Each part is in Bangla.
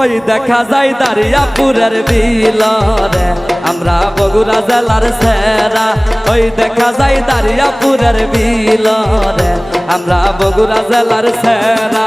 ওই দেখা যায় দারিয়াপুরের বিলরে, আমরা বগুড়া জেলার সেরা। ওই দেখা যায় দারিয়াপুরের বিলরে, আমরা বগুড়া জেলার সেরা।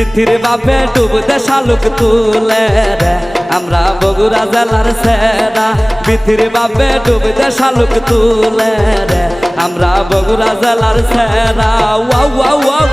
হে পৃথির বাপে ডুবতে শালুক তুলে রে। আমরা বগুড়া জেলার সেরা। পৃথির বাপে ডুবতে শালুক তুলে রে। আমরা বগুড়া জেলার সেরা। Wow wow wow.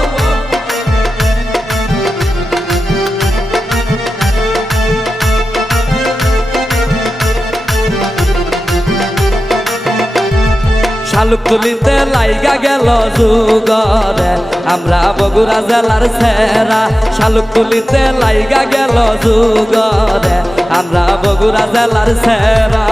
শালুক তুলিতে লাইগা গেল যুগরে আমরা বগুড়া জেলার সেরা শালুক তুলিতে লাইগা গেল যুগরে আমরা বগুড়া জেলার সেরা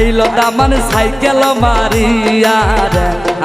আইলো দামান সাইকেল মারিয়ার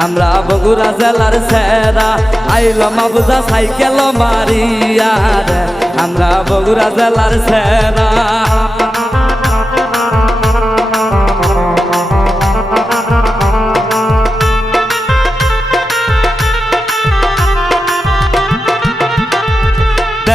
আমরা বগুড়া জেলার সেরা। আইলো মাবুজা সাইকেল মারিয়ার আমরা বগুড়া জেলার সেরা।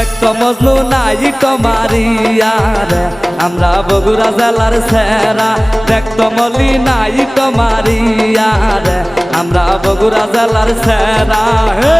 দেখতো মজনু নাই মারিয়া রে আমরা বগুড়া জেলার সেরা। দেখতো মলি নাই মারিয়া রে আমরা বগুড়া জেলার সেরা। হে!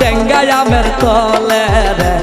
টেঙ্গাই আমের তলে রে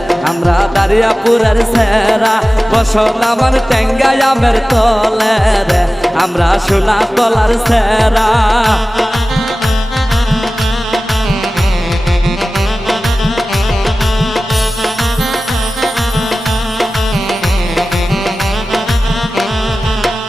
দারিয়াপুরের সেরা। বসদামান টেঙ্গাই আমের তলে রে। আমরা সোনা তলার সেরা।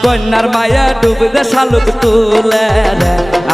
কন্যার মায়া ডুবদে শালুক তুলে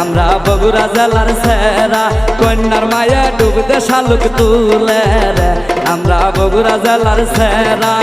আমরা বগুড়া জেলার সেরা। কন্যার মায়া ডুবদে শালুক তুলে আমরা বগুড়া জেলার সেরা।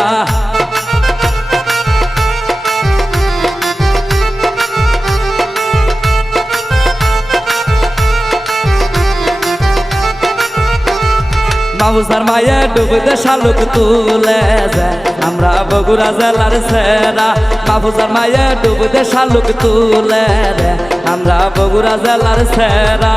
মাহুসার মায়ে ডুবতে শালুক তুলে যায় আমরা বগুড়া জেলার সেরা। মাহুসার মায়ে ডুবতে শালুক তুলে রে আমরা বগুড়া জেলার সেরা।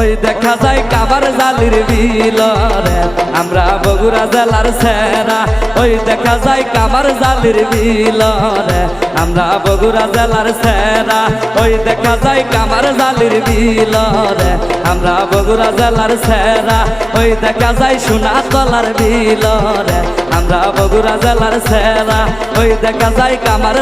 ওই দেখা যায় কাবার জালির বিলরে। আমরা বগুড়া জেলার সেরা ওই দেখা যায় কাবার জালির বিলরে। আমরা বগুড়া জেলার সেরা ওই দেখা যায় কামার জালির বিলরে। আমরা বগুড়া জেলার সেরা ওই দেখা যায় সোনা তলার বিলরে। আমরা বগুড়া জেলার সেরা ওই দেখা যায় কামার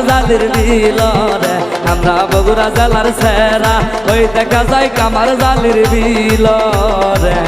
জালির বিলরে। আমরা বগুড়া জেলার সেরা ওই দেখা যায় কামার জালির বিলরে।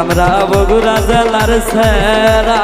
আমরা বগুড়া জেলার সেরা